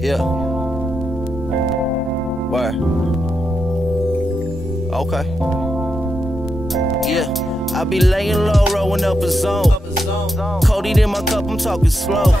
Yeah. Where? Okay. Yeah. I be laying low, rolling up a zone. Cody in my cup, I'm talking slow.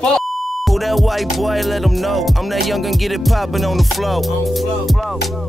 Fuck. Who that white boy, let him know. I'm that young and get it poppin' on the flow.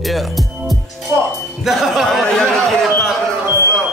Yeah. I'm that young and get it on the flow.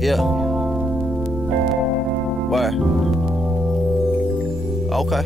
Yeah. Where? Okay.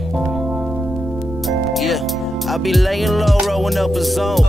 Yeah. I be laying low, rolling up a zone.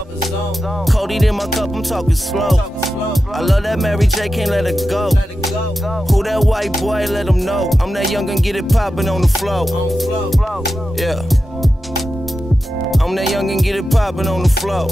Cody in my cup, I'm talking slow. I love that Mary J, can't let her go. Who that white boy, let him know. I'm that young and get it poppin' on the flow. Yeah. I'm that young and get it poppin' on the flow.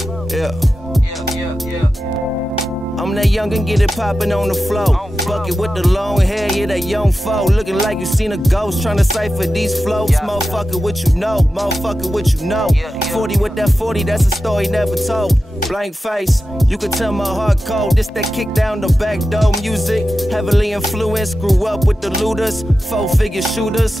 Yeah. Yeah, yeah, yeah. I'm that young and get it poppin' on the flow. Bucket with the long hair, yeah, that young foe. Looking like you seen a ghost, tryna cipher these flows. Motherfucker, what you know? Motherfucker, what you know? 40 with that 40, that's a story never told. Blank face, you can tell my heart cold. This that kick down the back door music. Heavily influenced, grew up with the looters, four figure shooters.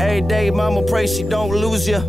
Every day, mama pray she don't lose ya.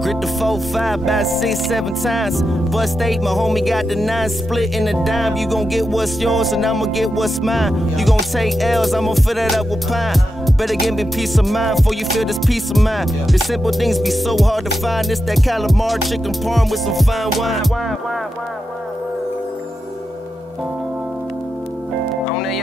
Grit the four, five, by six, seven times. Bust eight, my homie got the nine, split in a dime. You gon' get what's yours, and I'ma get what's mine. You gon' take L's, I'ma fill that up with pine. Better give me peace of mind before you feel this peace of mind. The simple things be so hard to find. It's that calamari chicken parm with some fine wine.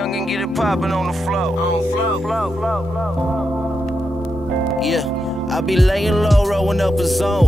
I'm that young and get it poppin' on the flow. Yeah, I be laying low, rolling up a zone.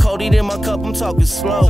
Cody in my cup, I'm talking slow.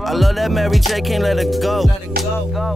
I love that Mary J, can't let her go.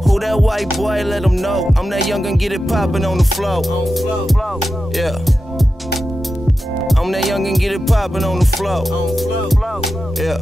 Who that white boy, let him know. I'm that young and get it poppin' on the flow. Yeah. I'm that young and get it poppin' on the flow. Yeah.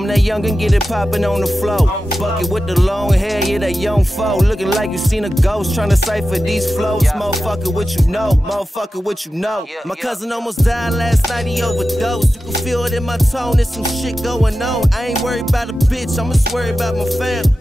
I'm that young and get it poppin' on the flow. Bucket with the long hair, yeah, that young foe. Looking like you seen a ghost, tryna cipher these flows. Motherfucker, what you know? Motherfucker, what you know? My cousin almost died last night, he overdosed. You can feel it in my tone, there's some shit going on. I ain't worried about a bitch, I'm just worried about my family.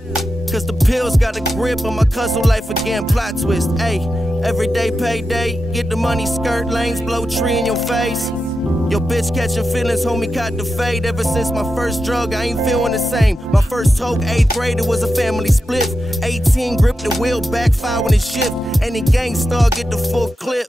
Cause the pills got a grip on my cousin life again, plot twist. Ayy, everyday payday, get the money, skirt lanes, blow tree in your face. Your bitch catching feelings, homie caught the fade. Ever since my first drug, I ain't feeling the same. My first toke, eighth grade, it was a family split. 18, grip the wheel, backfire when it shift. Any gangstar get the full clip.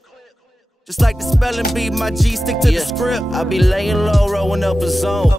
Just like the spelling bee, my G stick to the script. I be laying low, rolling up a zone.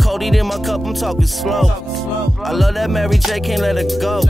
Cody in my cup, I'm talking slow. I love that Mary J, can't let her go.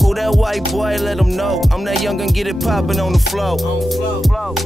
Who that white boy, let him know. I'm that young and get it poppin' on the flow. Yeah.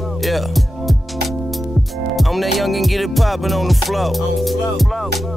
That young and get it poppin' on the flow.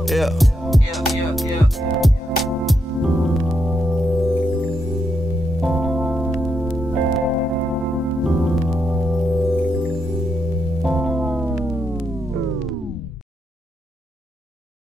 Yeah.